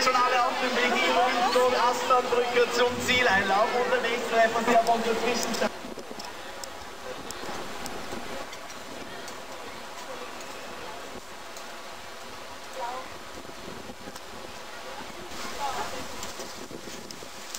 Station Aspernbrücke zum Zieleinlauf. Unterwegs treffen Sie auf unsere Zwischenzeit.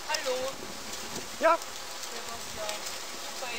Hallo. Ja, Super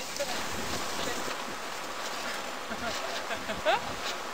Österreich.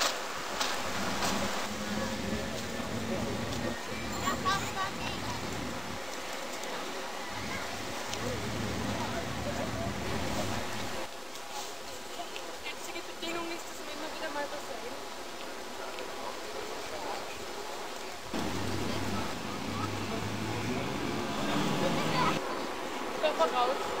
sofort raus.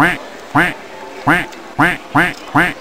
quack, quack, quack, quack, quack, quack.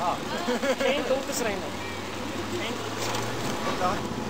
Ah. Geen dood te schrijven. Geen dood te schrijven.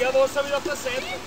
e a louça virou pra sempre.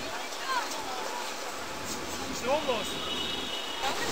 Não, louça. Não, que